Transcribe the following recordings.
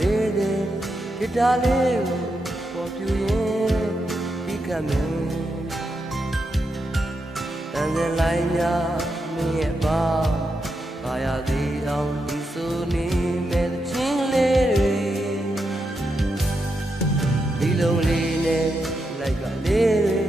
တဲ့ဂီတာလေးကိုပေါ်ပြူရင်ဒီကမယ်တန်စင်လိုက်များမင်းရဲ့ပါပါရသေးအောင်ဒီဆိုနေမဲ့ချင်းလေးတွေဒီလုံးလေးနဲ့လိုက်ကလေးတွေ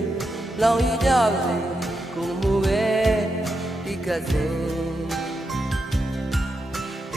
လောင်ရကြပါစေကိုမှုပဲဒီကစင်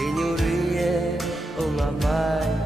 ဒီညူရီရဲ့အုံငါမိုင်း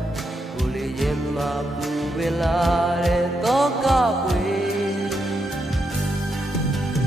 ကိုလေးရင်မှာပူပင်လာတဲ့တော့ကပွေ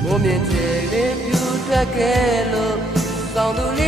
မုံမြင့်ချေလေးပြူထွက်ခဲ့လို့စောင်းသူလေး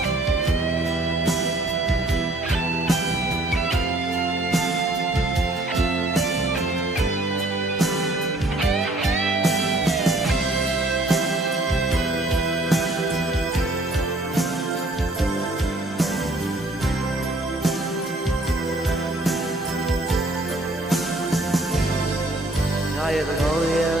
ရဲ့သကောင်းရဲ့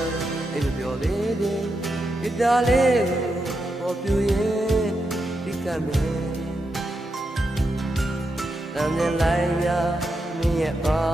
အိမ်ပြောသေးတယ်ဂီတာလေးကိုပေါ်ပြူရင်ဒီကမယ်တမ်းမြင်လိုက်ရမင်းရဲ့ပါ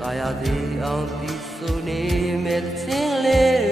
ကာယစီအောင်ဒီဆိုနေမဲ့ချင်းလေး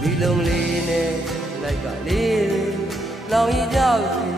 ဒီလုံးလေးနဲ့လိုက်ကလေးလောင်ရကြစီ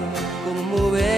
ကိုမမှုပဲ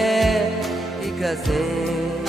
ဒီကစင်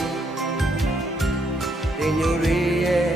တင်ညူရီရဲ့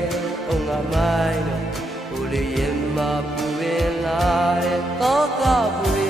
အုံငါမိုင်းတော့ကိုလေးရင်မှာပူပင်လာတဲ့တော့ကပွေ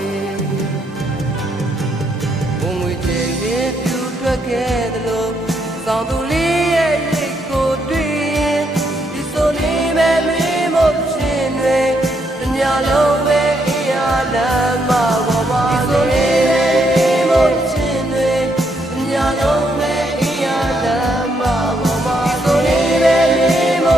ဘုံငွေချေလေးပြူထွက်ခဲ့သလိုစောင်းသူ